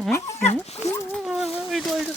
응? 응? 이리 와.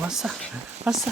왔어, 왔어.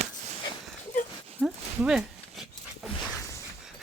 응? 왜?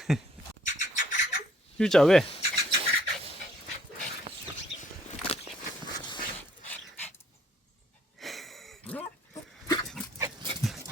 유자 왜?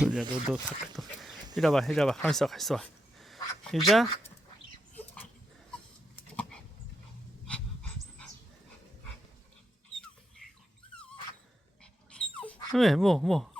유자 너너 가까 너 이리 와봐 이리 와봐. 가만 있어 가만 있어 와 유자? 왜 뭐 뭐.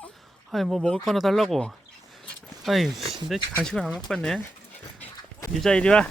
아이 뭐 먹을 거나 달라고. 아이 근데 간식을 안 갖고 왔네. 유자 이리 와.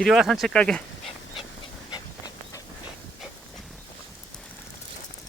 이리 와 산책 가게.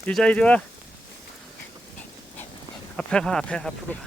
유자 이리 와 앞에 가 앞에 앞으로 가.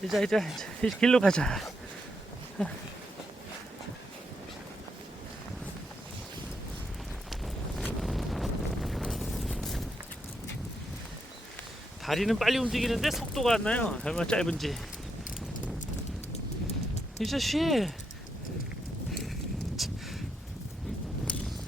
이리 와 이제 길로 가자. 다리는 빨리 움직이는데 속도가 안 나요. 얼마나 짧은지. 유자 쉬.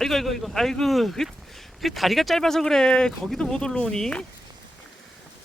아이고 아이고 아이고. 아이고 그, 그 다리가 짧아서 그래. 거기도 못 올라오니.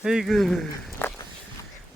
아이고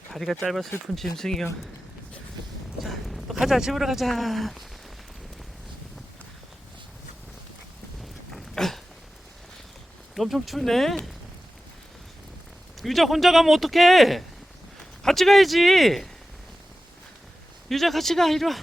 다리가 짧아 슬픈 짐승이요 자또 가자. 집으로 가자. 엄청 춥네. 유자 혼자 가면 어떡해? 같이 가야지. 유자 같이 가. 이리 와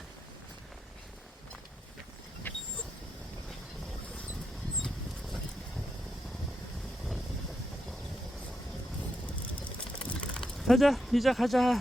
가자 유자 가자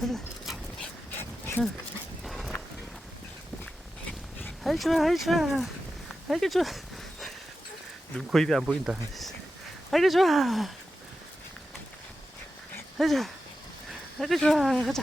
가자 응. 아이 좋아 아이 좋아 아이고 좋아 눈, 코, 입이 안 보인다 아이고 좋아 가자 아이고 좋아 가자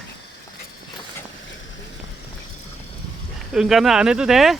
응가는 안 해도 돼?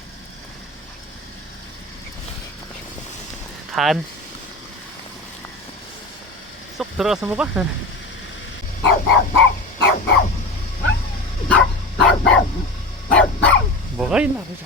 간. 쏙 들어가서 먹어? 뭐가 있나 보자.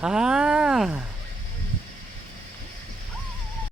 아,